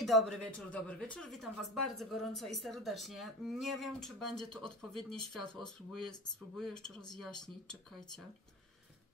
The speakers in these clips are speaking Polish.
I dobry wieczór, dobry wieczór. Witam Was bardzo gorąco i serdecznie. Nie wiem, czy będzie tu odpowiednie światło. Spróbuję, spróbuję jeszcze rozjaśnić. Czekajcie.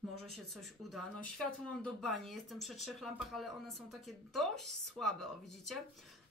Może się coś uda. No światło mam do bani. Jestem przy trzech lampach, ale one są takie dość słabe. O, widzicie?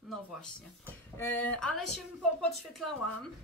No właśnie. E, ale się po, podświetlałam.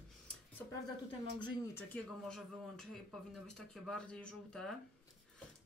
Co prawda tutaj mam grzejniczek. Jego może wyłączę i powinno być takie bardziej żółte.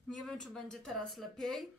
Nie wiem, czy będzie teraz lepiej,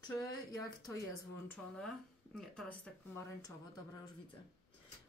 czy jak to jest włączone. Nie, teraz jest tak pomarańczowo. Dobra, już widzę.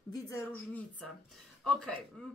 Widzę różnicę. Ok,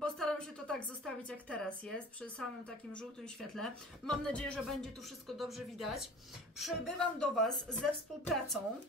postaram się to tak zostawić jak teraz jest, przy samym takim żółtym świetle. Mam nadzieję, że będzie tu wszystko dobrze widać. Przybywam do Was ze współpracą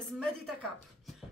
z Medita Cup.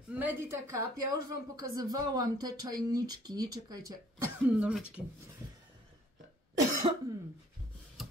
Medita Cup, ja już Wam pokazywałam te czajniczki. Czekajcie, nożyczki.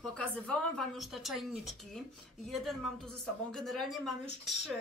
Pokazywałam Wam już te czajniczki. Jeden mam tu ze sobą. Generalnie mam już trzy.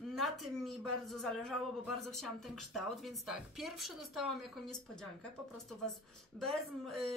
Na tym mi bardzo zależało, bo bardzo chciałam ten kształt. Więc tak, pierwszy dostałam jako niespodziankę. Po prostu Was bez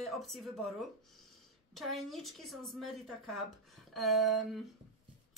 y, opcji wyboru. Czajniczki są z Medita Cup. Um,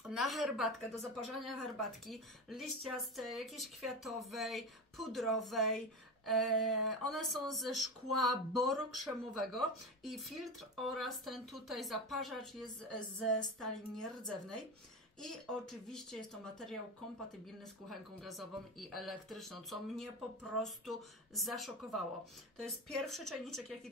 na herbatkę, do zaparzania herbatki, liściastej, jakiejś kwiatowej, pudrowej, E, one są ze szkła borokrzemowego i filtr oraz ten tutaj zaparzacz jest ze stali nierdzewnej. I oczywiście jest to materiał kompatybilny z kuchenką gazową i elektryczną, co mnie po prostu zaszokowało. To jest pierwszy czajniczek, jaki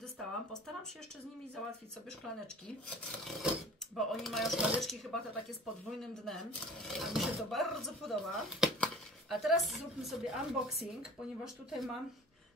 dostałam. Postaram się jeszcze z nimi załatwić sobie szklaneczki, bo oni mają szklaneczki chyba te takie z podwójnym dnem, a mi się to bardzo podoba. A teraz zróbmy sobie unboxing, ponieważ tutaj mam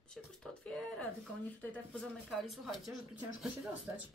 się jakoś to otwiera, tylko oni tutaj tak pozamykali, słuchajcie, że tu ciężko się dostać.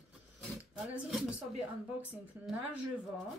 Ale zróbmy sobie unboxing na żywo.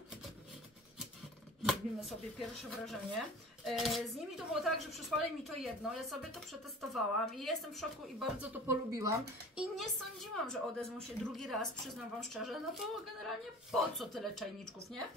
Zrobimy sobie pierwsze wrażenie. E, z nimi to było tak, że przysłali mi to jedno, ja sobie to przetestowałam i jestem w szoku i bardzo to polubiłam. I nie sądziłam, że odezwą się drugi raz, przyznam Wam szczerze, no to generalnie po co tyle czajniczków, nie? E,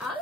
ale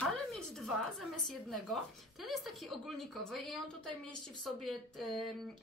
ale mieć dwa zamiast jednego. Ten jest taki ogólnikowy i on tutaj mieści w sobie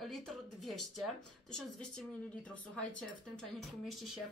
litr 200, 1200 ml. Słuchajcie, w tym czajniczku mieści się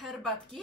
herbatki,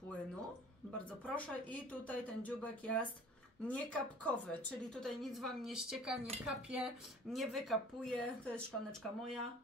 płynu, bardzo proszę i tutaj ten dziubek jest niekapkowy, czyli tutaj nic Wam nie ścieka, nie kapie, nie wykapuje, to jest szklaneczka moja,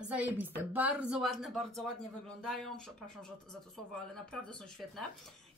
Zajebiste, bardzo ładne, bardzo ładnie wyglądają. Przepraszam za to słowo, ale naprawdę są świetne.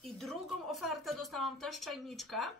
I drugą ofertę dostałam też czajniczka,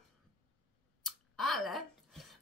ale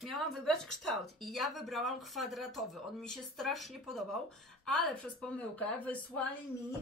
miałam wybrać kształt i ja wybrałam kwadratowy. On mi się strasznie podobał, ale przez pomyłkę wysłali mi.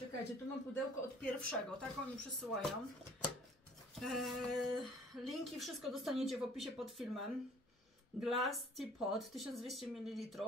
Czekajcie, tu mam pudełko od pierwszego, tak oni przysyłają. Eee, linki, wszystko dostaniecie w opisie pod filmem. Glass Teapot 1200 ml.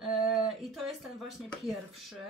E, I to jest ten właśnie pierwszy.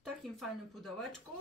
W takim fajnym pudełeczku.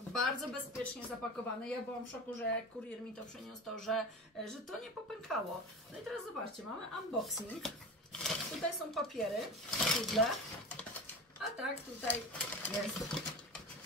Bardzo bezpiecznie zapakowany. Ja byłam w szoku, że kurier mi to przyniósł, to, że, że to nie popękało. No i teraz zobaczcie, mamy unboxing. Tutaj są papiery, pudle. A tak, tutaj jest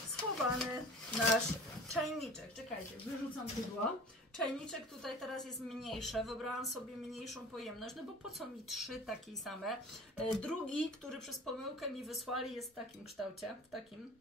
schowany nasz czajniczek. Czekajcie, wyrzucam pudło. Czajniczek tutaj teraz jest mniejszy, wybrałam sobie mniejszą pojemność, no bo po co mi trzy takie same. E, drugi, który przez pomyłkę mi wysłali jest w takim kształcie, w takim.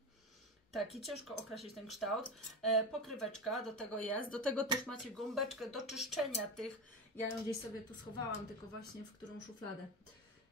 Taki, ciężko określić ten kształt. E, pokryweczka do tego jest. Do tego też macie gąbeczkę do czyszczenia tych. Ja ją gdzieś sobie tu schowałam, tylko właśnie w którą szufladę.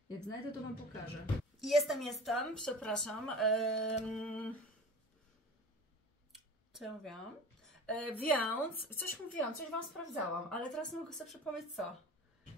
Jak znajdę, to Wam pokażę. Jestem, jestem, przepraszam. Co ja mówiłam? E, więc coś mówiłam, coś Wam sprawdzałam, ale teraz nie mogę sobie przypomnieć co.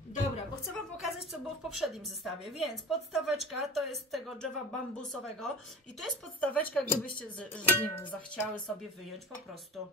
Dobra, bo chcę Wam pokazać, co było w poprzednim zestawie. Więc podstaweczka to jest tego drzewa bambusowego i to jest podstaweczka, gdybyście, z, nie wiem, zachciały sobie wyjąć po prostu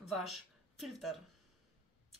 Wasz filtr.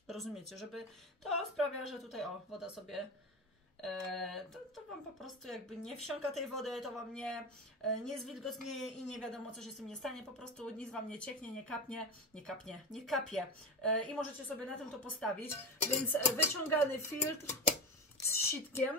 Rozumiecie, żeby to sprawia, że tutaj o, woda sobie to, to Wam po prostu jakby nie wsiąka tej wody, to Wam nie, e, nie zwilgotnieje i nie wiadomo co się z tym nie stanie, po prostu nic Wam nie cieknie, nie kapnie, nie kapnie, nie kapie. E, i możecie sobie na tym to postawić, więc wyciągany filtr z sitkiem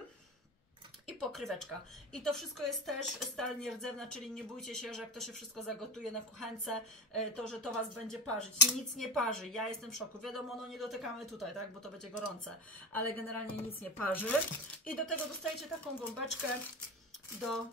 i pokryweczka. I to wszystko jest też stal nierdzewna, czyli nie bójcie się, że jak to się wszystko zagotuje na kuchence, e, to że to Was będzie parzyć. Nic nie parzy. Ja jestem w szoku. Wiadomo, no nie dotykamy tutaj, tak, bo to będzie gorące, ale generalnie nic nie parzy. I do tego dostajecie taką gąbeczkę do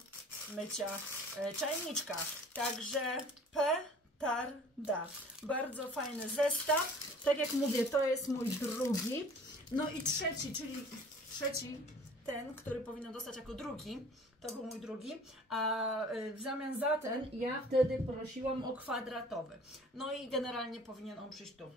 mycia e, czajniczka. Także petarda. Bardzo fajny zestaw. Tak jak mówię, to jest mój drugi. No i trzeci, czyli trzeci, ten, który powinien dostać jako drugi. To był mój drugi, a y, w zamian za ten ja wtedy prosiłam o kwadratowy. No i generalnie powinien on przyjść tu.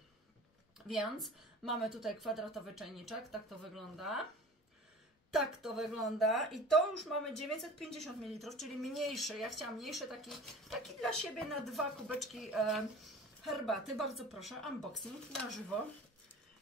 Więc mamy tutaj kwadratowy czajniczek, tak to wygląda. Tak to wygląda i to już mamy 950 ml, czyli mniejszy. Ja chciałam mniejszy, taki, taki dla siebie na dwa kubeczki e, herbaty. Bardzo proszę, unboxing na żywo.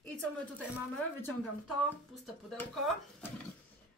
I co my tutaj mamy? Wyciągam to, puste pudełko.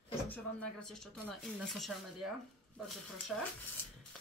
Też muszę Wam nagrać jeszcze to na inne social media. Bardzo proszę.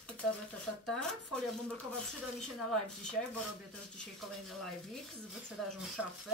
Ta, ta, ta, ta. Folia bąbelkowa przyda mi się na live dzisiaj, bo robię też dzisiaj kolejny live'ik z wyprzedażą szafy.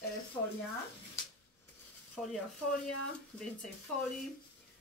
E, folia. Folia, folia. Więcej folii.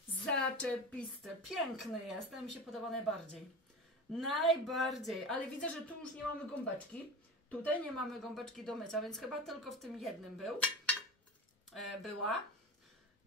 Zaczepiste. Piękny jest. Ten mi się podoba najbardziej. Najbardziej. Ale widzę, że tu już nie mamy gąbeczki. Tutaj nie mamy gąbeczki do mycia, więc chyba tylko w tym jednym był. E, była.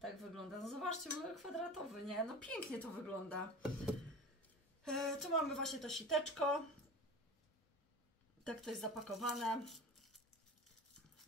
Tak wygląda. No zobaczcie, mamy kwadratowy, nie? No pięknie to wygląda. E, tu mamy właśnie to siteczko. Tak to jest zapakowane.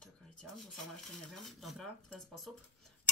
Czekajcie, bo sama jeszcze nie wiem. Dobra, w ten sposób.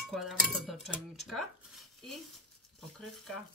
Wkładamy to do czajniczka i pokrywka.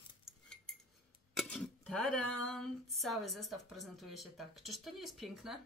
Taran! Cały zestaw prezentuje się tak. Czyż to nie jest piękne?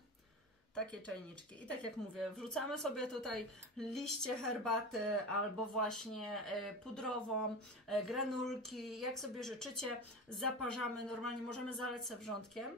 Takie czajniczki. I tak jak mówię, wrzucamy sobie tutaj liście herbaty albo właśnie e, pudrową, e, granulki, jak sobie życzycie, zaparzamy. Normalnie możemy zalać se wrzątkiem,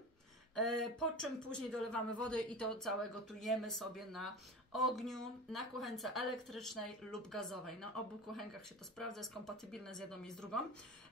e, po czym później dolewamy wody i to całe gotujemy sobie na ogniu, na kuchence elektrycznej lub gazowej. Na obu kuchenkach się to sprawdza, jest kompatybilne z jedną i z drugą.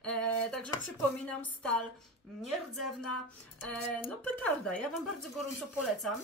E, także przypominam, stal nierdzewna, e, no petarda. Ja Wam bardzo gorąco polecam.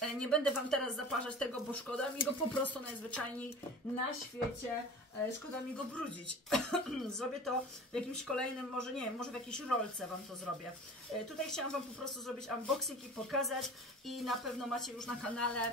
E, nie będę Wam teraz zaparzać tego, bo szkoda mi go po prostu najzwyczajniej na świecie, e, szkoda mi go brudzić. zrobię to w jakimś kolejnym, może nie wiem, może w jakiejś rolce Wam to zrobię. E, tutaj chciałam Wam po prostu zrobić unboxing i pokazać i na pewno macie już na kanale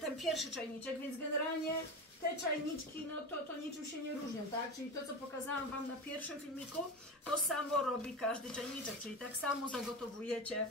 ten pierwszy czajniczek, więc generalnie te czajniczki, no to, to niczym się nie różnią, tak? Czyli to, co pokazałam Wam na pierwszym filmiku, to samo robi każdy czajniczek, czyli tak samo zagotowujecie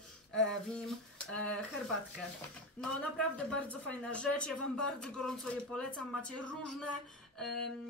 w nim herbatkę. No naprawdę bardzo fajna rzecz, ja Wam bardzo gorąco je polecam, macie różne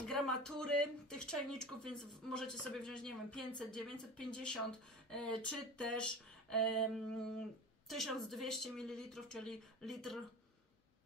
gramatury tych czajniczków, więc możecie sobie wziąć, nie wiem, 500, 950, e, czy też um, 1200 ml, czyli litr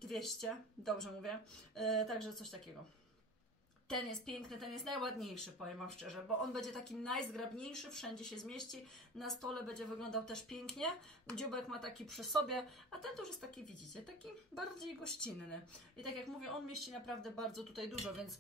200, dobrze mówię, e, także coś takiego. Ten jest piękny, ten jest najładniejszy, powiem Wam szczerze, bo on będzie taki najzgrabniejszy, wszędzie się zmieści, na stole będzie wyglądał też pięknie. Dziubek ma taki przy sobie, a ten już jest taki, widzicie, taki bardziej gościnny. I tak jak mówię, on mieści naprawdę bardzo tutaj dużo, więc...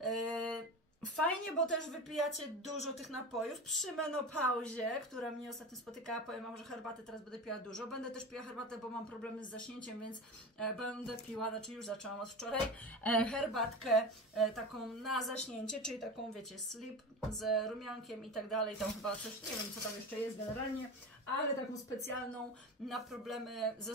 Yy, Fajnie, bo też wypijacie dużo tych napojów przy menopauzie, która mnie ostatnio spotykała. Powiem Wam, że herbaty teraz będę piła dużo. Będę też piła herbatę, bo mam problemy z zaśnięciem, więc e, będę piła, znaczy już zaczęłam od wczoraj, e, herbatkę e, taką na zaśnięcie, czyli taką, wiecie, slip z rumiankiem i tak dalej. Tam chyba coś, nie wiem co tam jeszcze jest generalnie, ale taką specjalną na problemy ze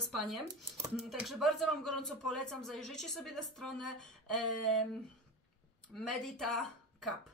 spaniem. Mm, także bardzo Wam gorąco polecam. Zajrzyjcie sobie na stronę Medita Cup.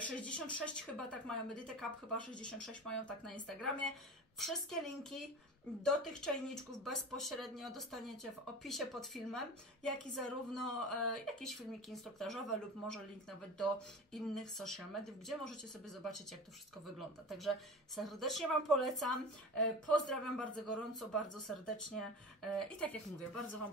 66 e, chyba tak mają, Medite Cup chyba 66 mają tak na Instagramie. Wszystkie linki do tych czajniczków bezpośrednio dostaniecie w opisie pod filmem, jak i zarówno e, jakieś filmiki instruktażowe lub może link nawet do innych social mediów, gdzie możecie sobie zobaczyć, jak to wszystko wygląda. Także serdecznie Wam polecam. E, pozdrawiam bardzo gorąco, bardzo serdecznie e, i tak jak mówię, bardzo Wam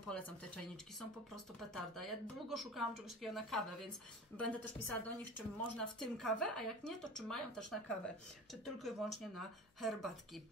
polecam te czajniczki. Są po prostu petarda. Ja długo szukałam czegoś takiego na kawę, więc będę też pisała do nich, czy można w tym kawę, a jak nie, to czy mają też na kawę, czy tylko i wyłącznie na herbatki.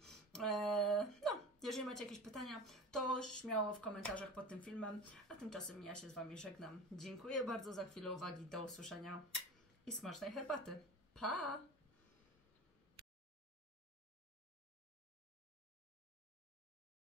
E, no, jeżeli macie jakieś pytania, to śmiało w komentarzach pod tym filmem, a tymczasem ja się z Wami żegnam. Dziękuję bardzo za chwilę uwagi, do usłyszenia i smacznej herbaty. Pa!